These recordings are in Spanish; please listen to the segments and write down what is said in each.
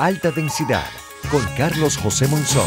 Alta Densidad con Carlos José Monzón.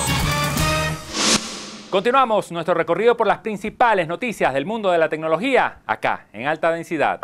Continuamos nuestro recorrido por las principales noticias del mundo de la tecnología acá en Alta Densidad.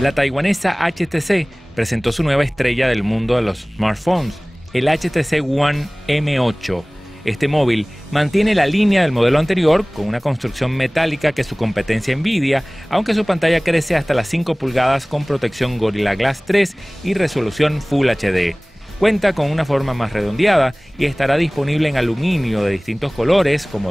La taiwanesa HTC presentó su nueva estrella del mundo de los smartphones, el HTC One M8. Este móvil mantiene la línea del modelo anterior con una construcción metálica que su competencia Nvidia, aunque su pantalla crece hasta las 5 pulgadas con protección Gorilla Glass 3 y resolución Full HD. Cuenta con una forma más redondeada y estará disponible en aluminio de distintos colores como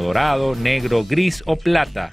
dorado, negro, gris o plata.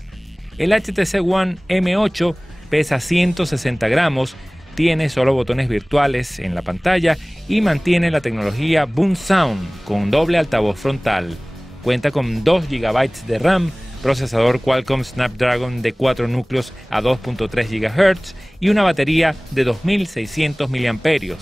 El HTC One M8 pesa 160 gramos, tiene solo botones virtuales en la pantalla y mantiene la tecnología Boom Sound con doble altavoz frontal. Cuenta con 2 GB de RAM, procesador Qualcomm Snapdragon de 4 núcleos a 2.3 GHz y una batería de 2600 mAh.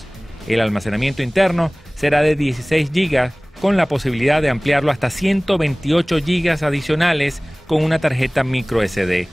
El almacenamiento interno será de 16 GB con la posibilidad de ampliarlo hasta 128 GB adicionales con una tarjeta micro SD.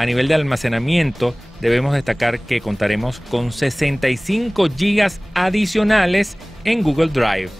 A nivel de almacenamiento, debemos destacar que contaremos con 65 GB adicionales en Google Drive.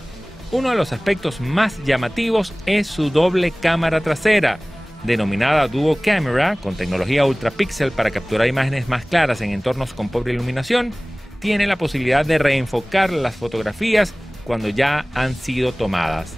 Uno de los aspectos más llamativos es su doble cámara trasera, denominada Duo Camera, con tecnología Ultra Pixel para capturar imágenes más claras en entornos con pobre iluminación, tiene la posibilidad de reenfocar las fotografías cuando ya han sido tomadas.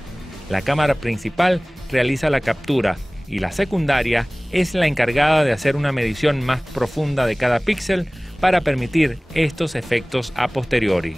La cámara principal realiza la captura y la secundaria es la encargada de hacer una medición más profunda de cada píxel para permitir estos efectos a posteriori.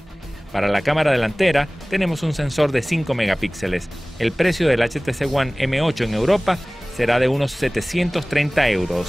Para la cámara delantera tenemos un sensor de 5 megapíxeles. El precio del HTC One M8 en Europa será de unos 730 euros.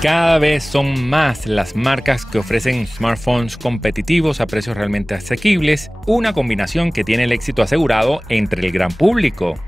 Cada vez son más las marcas que ofrecen smartphones competitivos a precios realmente asequibles, una combinación que tiene el éxito asegurado entre el gran público.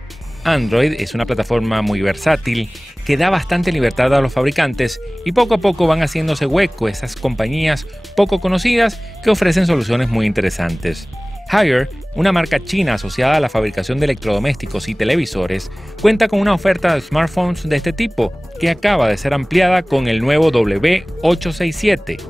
Android es una plataforma muy versátil que da bastante libertad a los fabricantes y poco a poco van haciéndose hueco esas compañías poco conocidas que ofrecen soluciones muy interesantes. Haier, una marca china asociada a la fabricación de electrodomésticos y televisores, cuenta con una oferta de smartphones de este tipo que acaba de ser ampliada con el nuevo W867.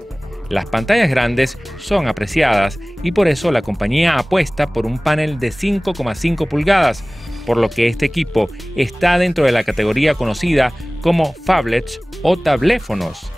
Las pantallas grandes son apreciadas y por eso la compañía apuesta por un panel de 5,5 pulgadas, por lo que este equipo está dentro de la categoría conocida como phablets o tabléfonos.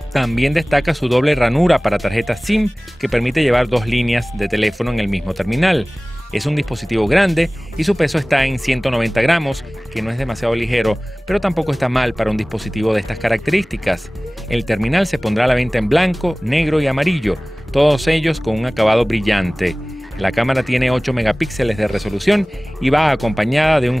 También destaca su doble ranura para tarjeta SIM que permite llevar dos líneas de teléfono en el mismo terminal. Es un dispositivo grande y su peso está en 190 gramos, que no es demasiado ligero, pero tampoco está mal para un dispositivo de estas características. El terminal se pondrá a la venta en blanco, negro y amarillo, todos ellos con un acabado brillante. La cámara tiene 8 megapíxeles de resolución y va acompañada de un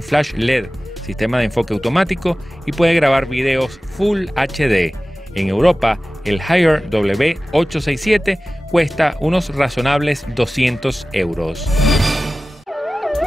flash LED, sistema de enfoque automático y puede grabar videos Full HD. En Europa, el Haier W867 cuesta unos razonables 200 euros.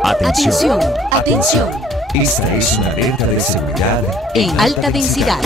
Atención, atención. Esta es una alerta de seguridad en alta densidad.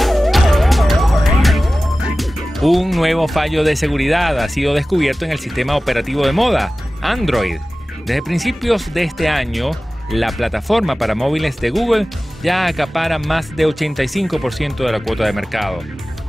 Un nuevo fallo de seguridad ha sido descubierto en el sistema operativo de moda, Android. Desde principios de este año, la plataforma para móviles de Google ya acapara más de 85% de la cuota de mercado.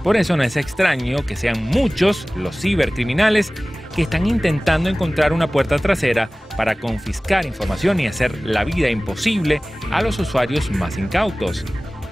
Por eso no es extraño que sean muchos los cibercriminales que están intentando encontrar una puerta trasera para confiscar información y hacer la vida imposible a los usuarios más incautos.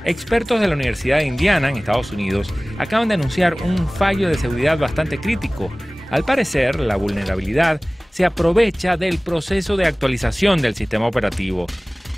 Expertos de la Universidad de Indiana en Estados Unidos acaban de anunciar un fallo de seguridad bastante crítico. Al parecer, la vulnerabilidad se aprovecha del proceso de actualización del sistema operativo.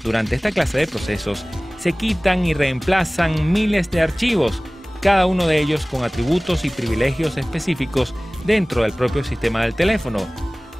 Durante esta clase de procesos se quitan y reemplazan miles de archivos cada uno de ellos con atributos y privilegios específicos dentro del propio sistema del teléfono.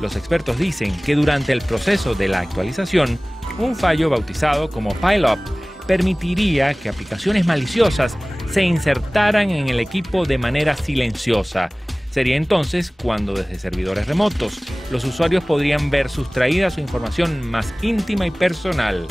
Los expertos dicen que durante el proceso de la actualización, un fallo bautizado como pile-up permitiría que aplicaciones maliciosas se insertaran en el equipo de manera silenciosa. Sería entonces cuando desde servidores remotos los usuarios podrían ver sustraída su información más íntima y personal.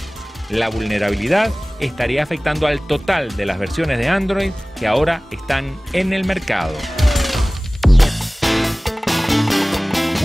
La vulnerabilidad estaría afectando al total de las versiones de Android que ahora están en el mercado.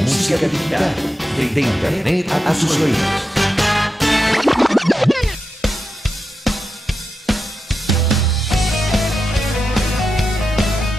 Música digital, de, Internet a sus oídos.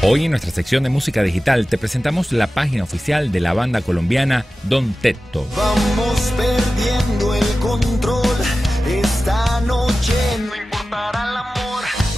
Hoy en nuestra sección de música digital te presentamos la página oficial de la banda colombiana Don Teto. Vamos perdiendo el control.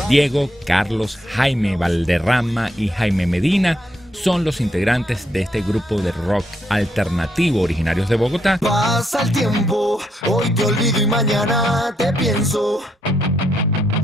Diego, Carlos, Jaime Valderrama y Jaime Medina son los integrantes de este grupo de rock alternativo originarios de Bogotá. Pasa el tiempo, hoy te olvido y mañana te pienso.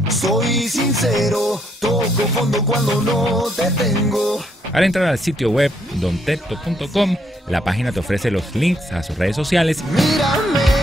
Soy sincero, toco fondo cuando no te tengo. Al entrar al sitio web dontetto.com, la página te ofrece los links a sus redes sociales. Mírame,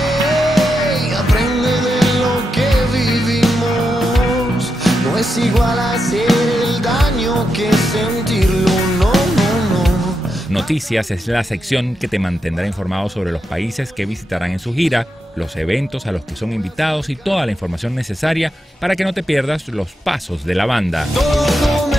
es igual hacer el daño que sentirlo, no, no, no. Noticias es la sección que te mantendrá informado sobre los países que visitarán en su gira, los eventos a los que son invitados y toda la información necesaria para que no te pierdas los pasos de la banda. Todo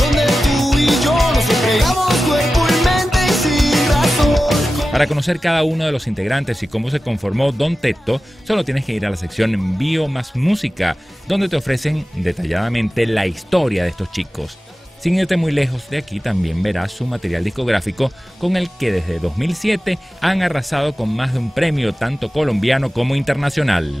Para conocer cada uno de los integrantes y cómo se conformó Don Tetto, solo tienes que ir a la sección Bio más Música, donde te ofrecen detalladamente la historia de estos chicos. Sin irte muy lejos de aquí, también verás su material discográfico con el que desde 2007 han arrasado con más de un premio tanto colombiano como internacional.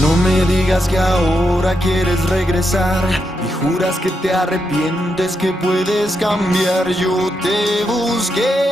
No me digas que ahora quieres regresar y juras que te arrepientes que puedes cambiar. Yo te busqué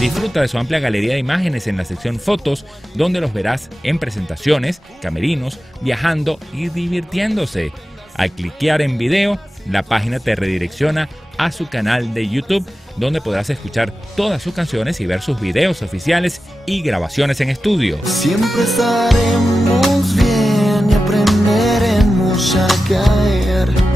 Disfruta de su amplia galería de imágenes en la sección Fotos, donde los verás en presentaciones, camerinos, viajando y divirtiéndose. Al cliquear en video, la página te redirecciona a su canal de YouTube, donde podrás escuchar todas sus canciones y ver sus videos oficiales y grabaciones en estudio. Siempre estaremos bien y aprenderemos a caer.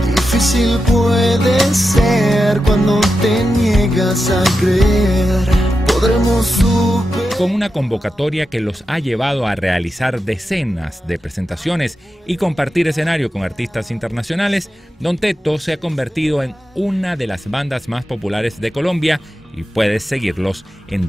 Difícil puede ser cuando te niegas a creer. Podremos superar. Con una convocatoria que los ha llevado a realizar decenas de presentaciones y compartir escenario con artistas internacionales, Don Tetto se ha convertido en una de las bandas más populares de Colombia y puedes seguirlos en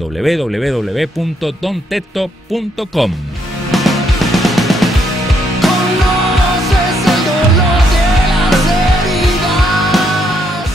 heridas.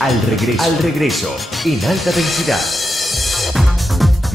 Al regreso. Al regreso. En alta densidad.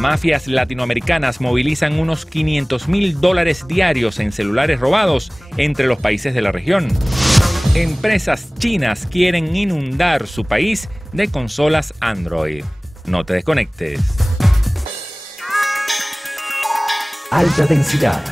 Mafias latinoamericanas movilizan unos 500 mil dólares diarios en celulares robados entre los países de la región. Empresas chinas quieren inundar su país de consolas Android. No te desconectes. Alta densidad.